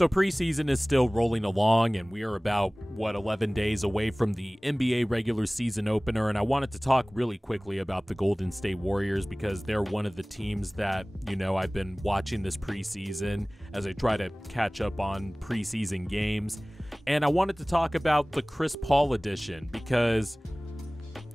So preseason is still rolling along, and we are about, what, 11 days away from the NBA regular season opener. And I wanted to talk really quickly about the Golden State Warriors because they're one of the teams that, you know, I've been watching this preseason as I try to catch up on preseason games. And I wanted to talk about the Chris Paul edition because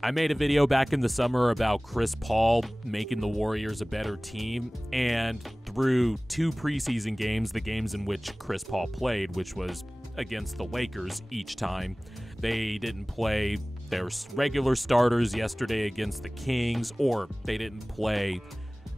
I made a video back in the summer about Chris Paul making the Warriors a better team, and through two preseason games, the games in which Chris Paul played, which was against the Lakers each time, they didn't play their regular starters yesterday against the Kings, or they didn't play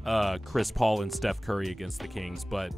uh, Chris Paul and Steph Curry against the Kings. But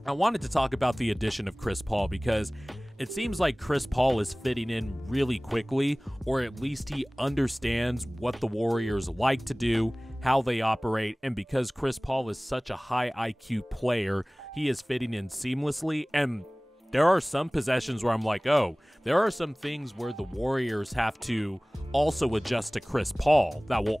I wanted to talk about the addition of Chris Paul because it seems like Chris Paul is fitting in really quickly, or at least he understands what the Warriors like to do, how they operate, and because Chris Paul is such a high IQ player, he is fitting in seamlessly. And there are some possessions where I'm like, oh, there are some things where the Warriors have to also adjust to Chris Paul that will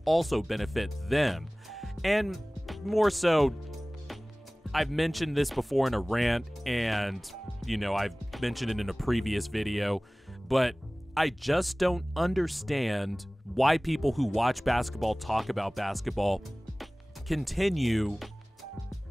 also benefit them. And more so, I've mentioned this before in a rant, and you know, I've mentioned it in a previous video, but I just don't understand why people who watch basketball talk about basketball continue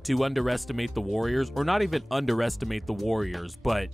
to underestimate the Warriors, or not even underestimate the Warriors, but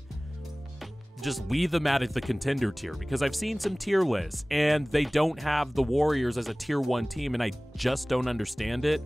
just leave them out at the contender tier because I've seen some tier lists and they don't have the Warriors as a tier one team, and I just don't understand it.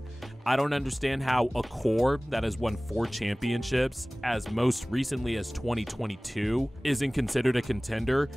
I don't understand how a core that has won four championships as most recently as 2022 isn't considered a contender.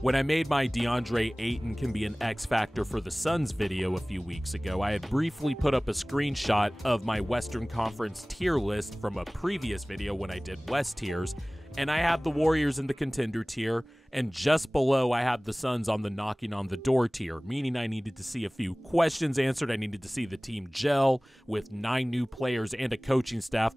When I made my DeAndre Ayton can be an X factor for the Suns video a few weeks ago, I had briefly put up a screenshot of my Western Conference tier list from a previous video when I did West tiers, and I have the Warriors in the contender tier, and just below I have the Suns on the knocking on the door tier, meaning I needed to see a few questions answered. I needed to see the team gel with nine new players and a coaching staff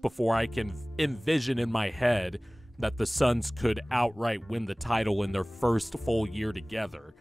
before I can envision in my head that the Suns could outright win the title in their first full year together.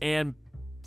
And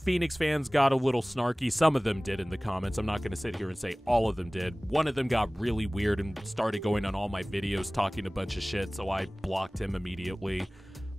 Phoenix fans got a little snarky. Some of them did in the comments. I'm not going to sit here and say all of them did. One of them got really weird and started going on all my videos talking a bunch of shit, so I blocked him immediately.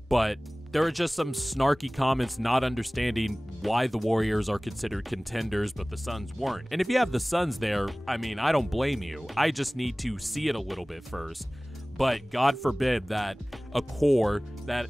But there are just some snarky comments not understanding why the Warriors are considered contenders, but the Suns weren't. And if you have the Suns there, I mean, I don't blame you. I just need to see it a little bit first. But God forbid that a core that,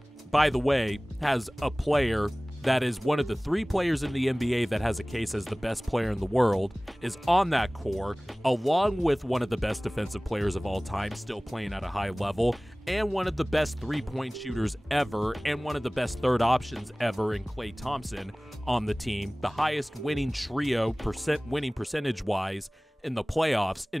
by the way, has a player that is one of the three players in the NBA that has a case as the best player in the world, is on that core, along with one of the best defensive players of all time, still playing at a high level, and one of the best three point shooters ever, and one of the best third options ever in Klay Thompson on the team, the highest winning trio, percent winning percentage wise, in the playoffs in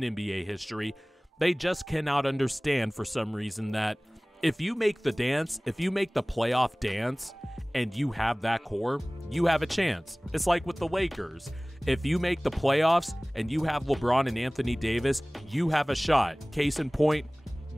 NBA history. They just cannot understand for some reason that if you make the dance, if you make the playoff dance, and you have that core, you have a chance. It's like with the Lakers. If you make the playoffs and you have LeBron and Anthony Davis, you have a shot. Case in point,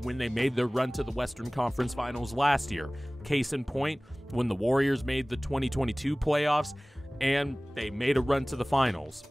when they made their run to the Western Conference Finals last year. Case in point, when the Warriors made the 2022 playoffs and they made a run to the finals.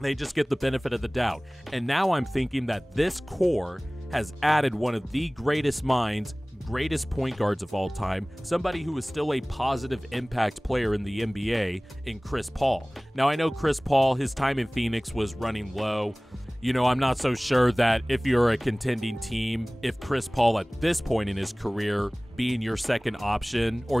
They just get the benefit of the doubt. And now I'm thinking that this core has added one of the greatest minds greatest point guards of all time, somebody who is still a positive impact player in the NBA in Chris Paul. Now, I know Chris Paul, his time in Phoenix was running low. You know, I'm not so sure that if you're a contending team, if Chris Paul at this point in his career being your second option or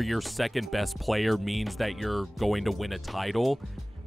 your second best player means that you're going to win a title.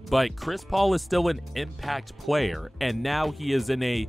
But Chris Paul is still an impact player, and now he is in a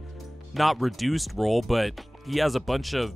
not reduced role, but he has a bunch of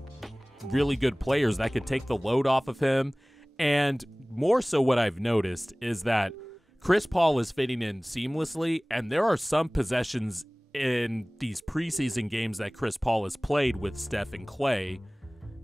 really good players that could take the load off of him. And more so, what I've noticed is that Chris Paul is fitting in seamlessly, and there are some possessions in these preseason games that Chris Paul has played with Steph and Klay.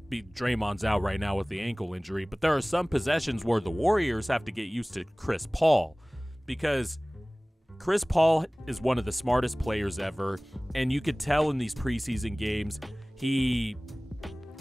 Be Draymond's out right now with the ankle injury, but there are some possessions where the Warriors have to get used to Chris Paul because Chris Paul is one of the smartest players ever, and you could tell in these preseason games he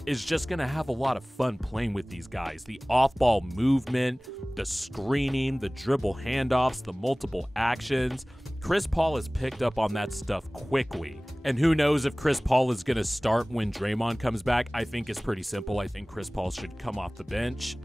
is just going to have a lot of fun playing with these guys. The off ball movement, the screening, the dribble handoffs, the multiple actions. Chris Paul has picked up on that stuff quickly. And who knows if Chris Paul is going to start when Draymond comes back? I think it's pretty simple. I think Chris Paul should come off the bench.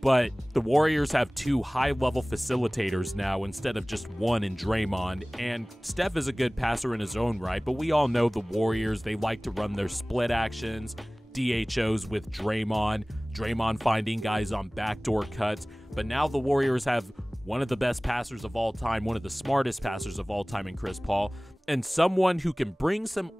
But the Warriors have two high level facilitators now instead of just one in Draymond. And Steph is a good passer in his own right, but we all know the Warriors, they like to run their split actions, DHOs with Draymond, Draymond finding guys on backdoor cuts. But now the Warriors have one of the best passers of all time, one of the smartest passers of all time in Chris Paul, and someone who can bring some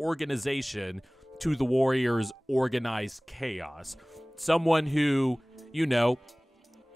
organization to the Warriors' organized chaos. Someone who, you know,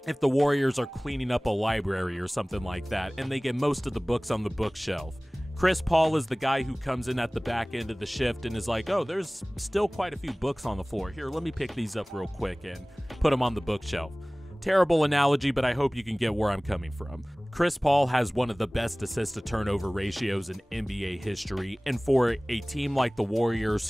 if the Warriors are cleaning up a library or something like that, and they get most of the books on the bookshelf. Chris Paul is the guy who comes in at the back end of the shift and is like, oh, there's still quite a few books on the floor. Here, let me pick these up real quick and put them on the bookshelf. Terrible analogy, but I hope you can get where I'm coming from. Chris Paul has one of the best assist to turnover ratios in NBA history, and for a team like the Warriors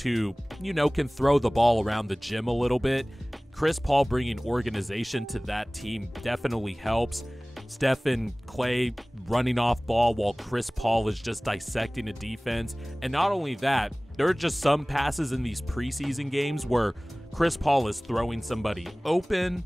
who, you know, can throw the ball around the gym a little bit, Chris Paul bringing organization to that team definitely helps. Stephen Clay running off ball while Chris Paul is just dissecting a defense. And not only that, there are just some passes in these preseason games where Chris Paul is throwing somebody open,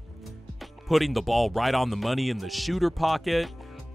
putting the ball right on the money in the shooter pocket.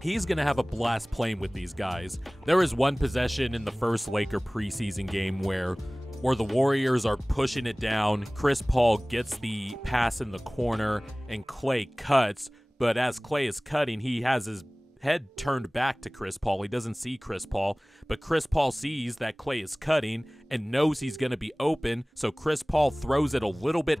He's going to have a blast playing with these guys. There is one possession in the first Laker preseason game where where the Warriors are pushing it down. Chris Paul gets the pass in the corner and Klay cuts, but as Klay is cutting, he has his head turned back to Chris Paul. He doesn't see Chris Paul, but Chris Paul sees that Klay is cutting and knows he's going to be open, so Chris Paul throws it a little bit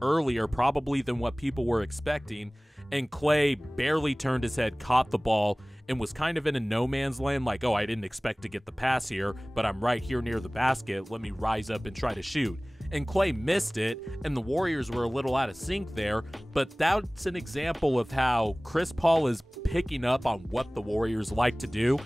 earlier probably than what people were expecting and Klay barely turned his head, caught the ball, and was kind of in a no man's land like, oh, I didn't expect to get the pass here, but I'm right here near the basket. Let me rise up and try to shoot. And Klay missed it, and the Warriors were a little out of sync there, but that's an example of how Chris Paul is picking up on what the Warriors like to do.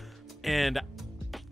And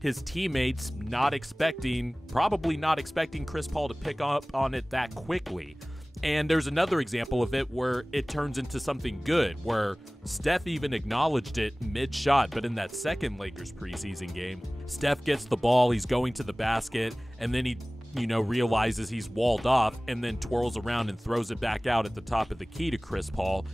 his teammates not expecting, probably not expecting Chris Paul to pick up on it that quickly. And there's another example of it where it turns into something good, where Steph even acknowledged it mid shot. But in that second Lakers preseason game, Steph gets the ball, he's going to the basket, and then he, you know, realizes he's walled off and then twirls around and throws it back out at the top of the key to Chris Paul.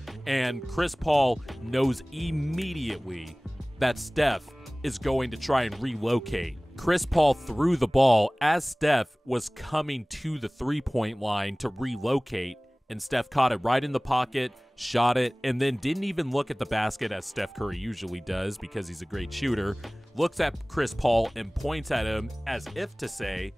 And Chris Paul knows immediately that Steph is going to try and relocate Chris Paul threw the ball as Steph was coming to the three point line to relocate, and Steph caught it right in the pocket, shot it, and then didn't even look at the basket as Steph Curry usually does because he's a great shooter. Looks at Chris Paul and points at him as if to say,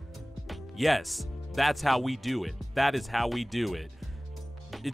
Yes, that's how we do it. That is how we do it.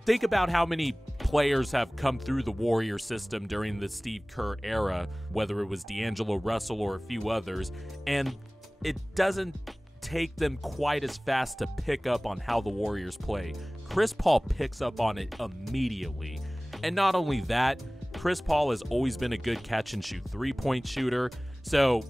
Think about how many players have come through the Warrior system during the Steve Kerr era, whether it was D'Angelo Russell or a few others, and it doesn't take them quite as fast to pick up on how the Warriors play. Chris Paul picks up on it immediately. And not only that, Chris Paul has always been a good catch and shoot three point shooter. So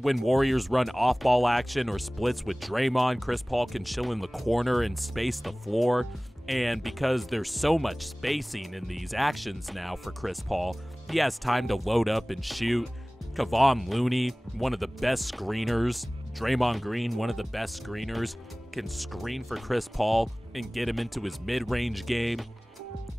when Warriors run off ball action or splits with Draymond, Chris Paul can chill in the corner and space the floor. And because there's so much spacing in these actions now for Chris Paul, he has time to load up and shoot. Kevon Looney, one of the best screeners. Draymond Green, one of the best screeners, can screen for Chris Paul and get him into his mid range game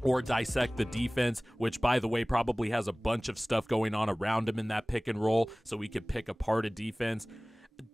or dissect the defense, which, by the way, probably has a bunch of stuff going on around him in that pick and roll, so he could pick apart a defense.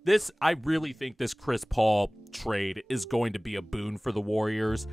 This, I really think this Chris Paul trade is going to be a boon for the Warriors.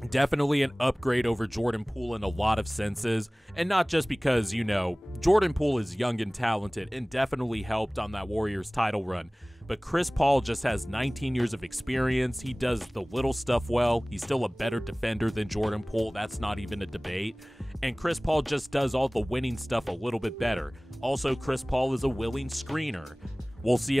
Definitely an upgrade over Jordan Poole in a lot of senses. And not just because, you know, Jordan Poole is young and talented and definitely helped on that Warriors title run. But Chris Paul just has 19 years of experience. He does the little stuff well. He's still a better defender than Jordan Poole. That's not even a debate. And Chris Paul just does all the winning stuff a little bit better. Also, Chris Paul is a willing screener. We'll see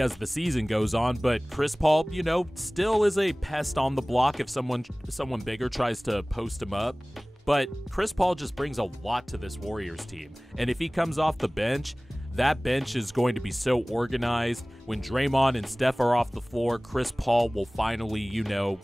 as the season goes on, but Chris Paul, you know, still is a pest on the block if someone someone bigger tries to post him up. But Chris Paul just brings a lot to this Warriors team. And if he comes off the bench, that bench is going to be so organized. When Draymond and Steph are off the floor, Chris Paul will finally, you know,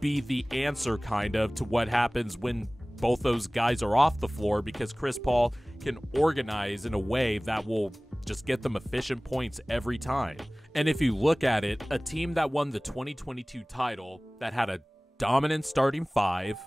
be the answer kind of to what happens when both those guys are off the floor because Chris Paul can organize in a way that will just get them efficient points every time. And if you look at it, a team that won the 2022 title that had a dominant starting five,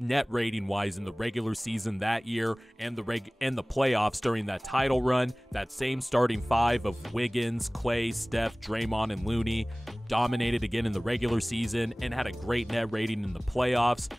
net rating wise in the regular season that year and the reg and the playoffs during that title run. That same starting five of Wiggins, Klay, Steph, Draymond, and Looney dominated again in the regular season and had a great net rating in the playoffs.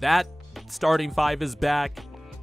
That starting five is back.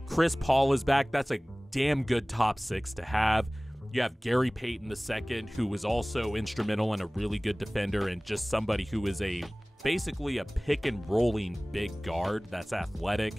Chris Paul is back. That's a damn good top six to have. You have Gary Payton II, who was also instrumental and a really good defender and just somebody who is a basically a pick and rolling big guard that's athletic.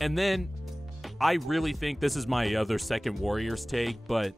And then I really think this is my other second Warriors take, but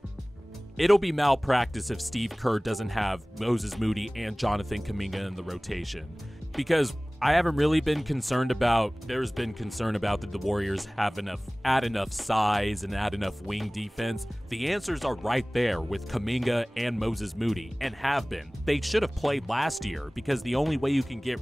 it'll be malpractice if Steve Kerr doesn't have Moses Moody and Jonathan Kuminga in the rotation. Because I haven't really been concerned about. There's been concern about that the Warriors have enough, add enough size and add enough wing defense. The answers are right there with Kuminga and Moses Moody, and have been. They should have played last year because the only way you can get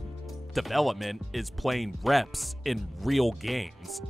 development is playing reps in real games.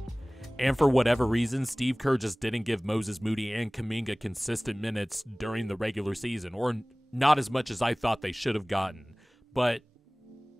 And for whatever reason, Steve Kerr just didn't give Moses Moody and Kuminga consistent minutes during the regular season, or not as much as I thought they should have gotten. But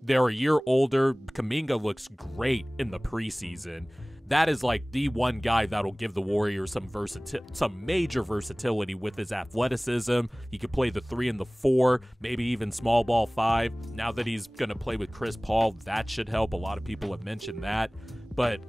they're a year older. Kuminga looks great in the preseason. That is like the one guy that'll give the Warriors some versatility, some major versatility with his athleticism. He could play the three and the four, maybe even small ball five. Now that he's going to play with Chris Paul, that should help. A lot of people have mentioned that. But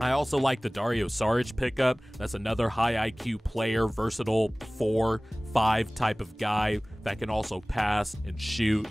I also like the Dario Saric pickup. That's another high IQ player, versatile four, five type of guy that can also pass and shoot.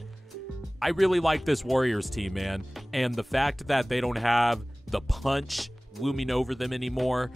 I really like this Warriors team, man. And the fact that they don't have the punch looming over them anymore,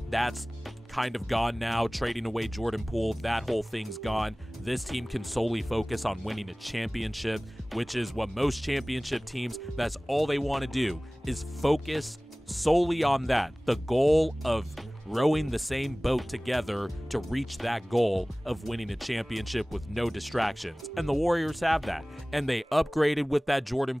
that's kind of gone now. Trading away Jordan Poole, that whole thing's gone. This team can solely focus on winning a championship, which is what most championship teams, that's all they want to do, is focus solely on that. The goal of rowing the same boat together to reach that goal of winning a championship with no distractions. And the Warriors have that. And they upgraded with that Jordan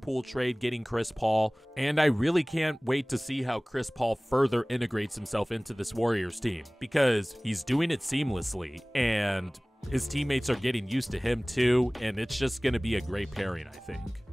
Poole trade, getting Chris Paul. And I really can't wait to see how Chris Paul further integrates himself into this Warriors team because he's doing it seamlessly. And his teammates are getting used to him too. And it's just going to be a great pairing, I think.